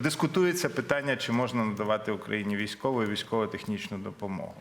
Дискутується питання, чи можна надавати Україні військову і військово-технічну допомогу.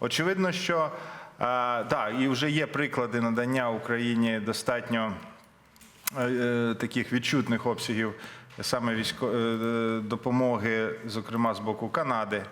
Очевидно, що е, так, і вже є приклади надання Україні достатньо е, е, таких відчутних обсягів саме військо, е, допомоги, зокрема з боку Канади,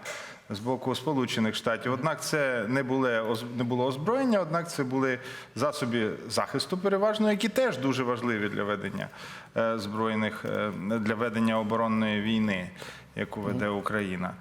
з боку Сполучених Штатів. Однак це не було, не було озброєння, однак це були засоби захисту переважно, які теж дуже важливі для ведення е, збройних е, для ведення оборонної війни, яку веде Україна.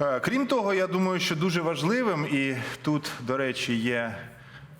Е, Крім того, я думаю, що дуже важливим, і тут, до речі, є,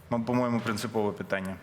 по-моєму, принципове питання.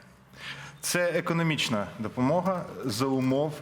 Це економічна допомога за умов,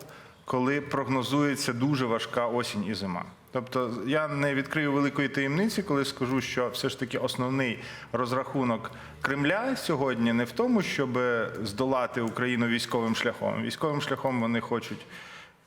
коли прогнозується дуже важка осінь і зима. Тобто я не відкрию великої таємниці, коли скажу, що все ж таки основний розрахунок Кремля сьогодні не в тому, щоб здолати Україну військовим шляхом. Військовим шляхом вони хочуть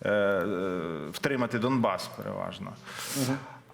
е, е, втримати Донбас переважно.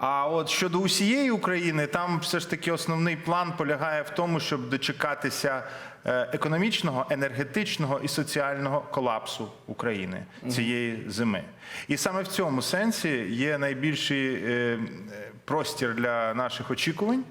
А от щодо усієї України, там все ж таки основний план полягає в тому, щоб дочекатися е, економічного, енергетичного і соціального колапсу України цієї зими. І саме в цьому сенсі є найбільший е, е, простір для наших очікувань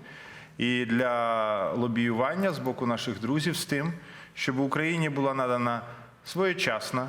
і для лобіювання з боку наших друзів з тим, щоб Україні була надана своєчасна,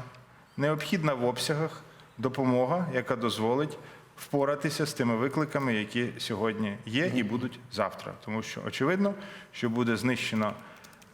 необхідна в обсягах допомога, яка дозволить впоратися з тими викликами, які сьогодні є і будуть завтра. Тому що очевидно, що буде знищено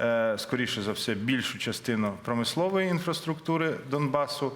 е, скоріше за все більшу частину промислової інфраструктури Донбасу.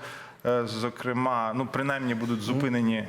Е, Зокрема, ну принаймні будуть зупинені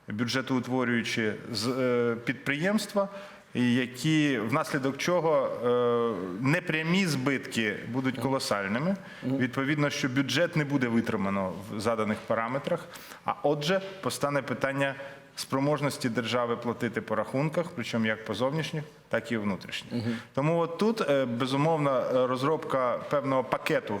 бюджетоутворюючі е, підприємства, які внаслідок чого е, непрямі збитки будуть колосальними. Відповідно, що бюджет не буде витримано в заданих параметрах. А отже, постане питання спроможності держави платити по рахунках, причому як по зовнішніх, так і внутрішніх. Тому от тут е, безумовно розробка певного пакету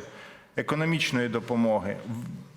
економічної допомоги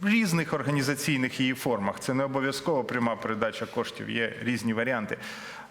різних організаційних її формах. Це не обов'язково пряма передача коштів, є різні варіанти.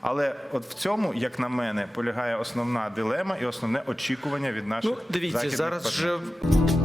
Але от в цьому, як на мене, полягає основна дилема і основне очікування від наших Ну, дивіться, західних зараз партнерів. же